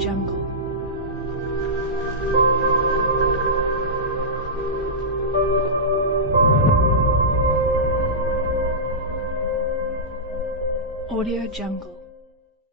Jungle. Audio Jungle.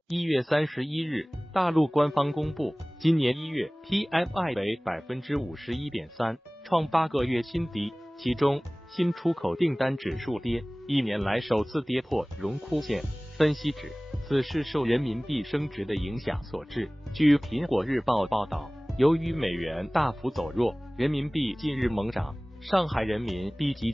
一月三十一日，大陆官方公布，今年一月 PMI 为百分之五十一点三，创八个月新低。其中，新出口订单指数跌，一年来首次跌破荣枯线。分析指，此是受人民币升值的影响所致。据苹果日报报道，由于美元大幅走弱，人民币近日猛涨。上海人民币即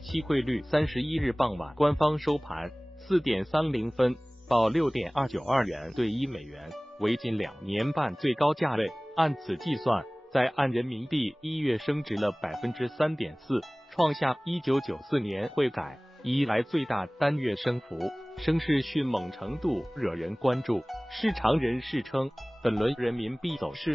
期汇率三十一日傍晚官方收盘四点三零分。报六点二九二元兑一美元，为近两年半最高价位。按此计算，在岸人民币一月升值了百分之三点四，创下一九九四年汇改以来最大单月升幅，升势迅猛程度惹人关注。市场人士称，本轮人民币走势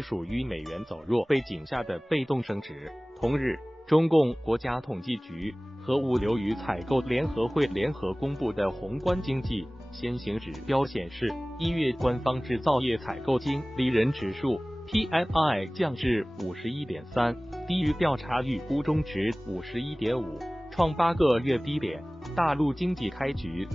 属于美元走弱背景下的被动升值。同日，中共国家统计局和物流与采购联合会联合公布的宏观经济。先行指标显示，一月官方制造业采购经理人指数 PMI 降至五十一点三，低于调查预估中值五十一点五，创八个月低点。大陆经济开局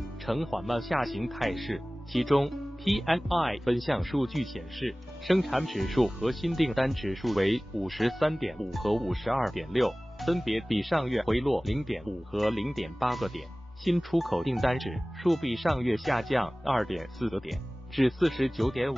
呈缓慢下行态势，其中 PMI 分项数据显示，生产指数和新订单指数为五十三点五和五十二点六，分别比上月回落零点五和零点八个点。新出口订单指数比上月下降二点四个点，至四十九点五。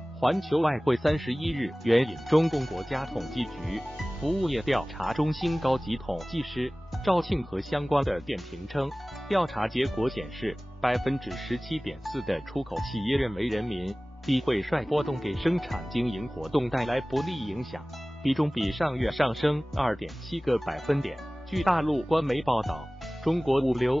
环球外汇三十一日援引中共国家统计局服务业调查中心高级统计师赵庆和相关的点评称，调查结果显示，百分之十七点四的出口企业认为人民币汇率波动给生产经营活动带来不利影响，比重比上月上升二点七个百分点。据大陆官媒报道。中国物流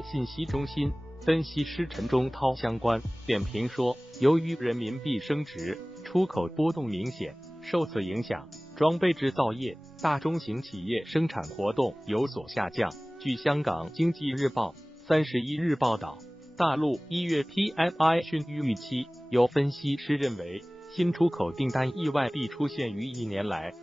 信息中心分析师陈忠涛相关点评说，由于人民币升值，出口波动明显，受此影响，装备制造业、大中型企业生产活动有所下降。据香港经济日报三十一日报道，大陆一月 PMI 逊于预期，有分析师认为，新出口订单意外地出现于一年来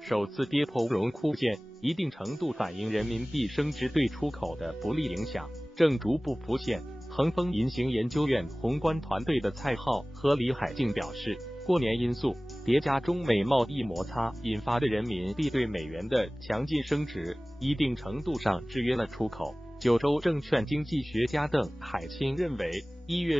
首次跌破荣枯线。一定程度反映人民币升值对出口的不利影响正逐步浮现。恒丰银行研究院宏观团队的蔡浩和李海静表示，过年因素叠加中美贸易摩擦引发的人民币对美元的强劲升值，一定程度上制约了出口。九州证券经济学家邓海清认为，一月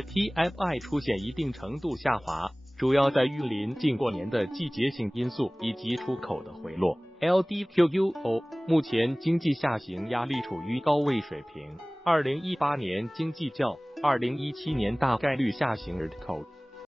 PMI 出现一定程度下滑，主要在玉林近过年的季节性因素以及出口的回落。LDQUO 目前经济下行压力处于高位水平，二零一八年经济较二零一七年大概率下行而口。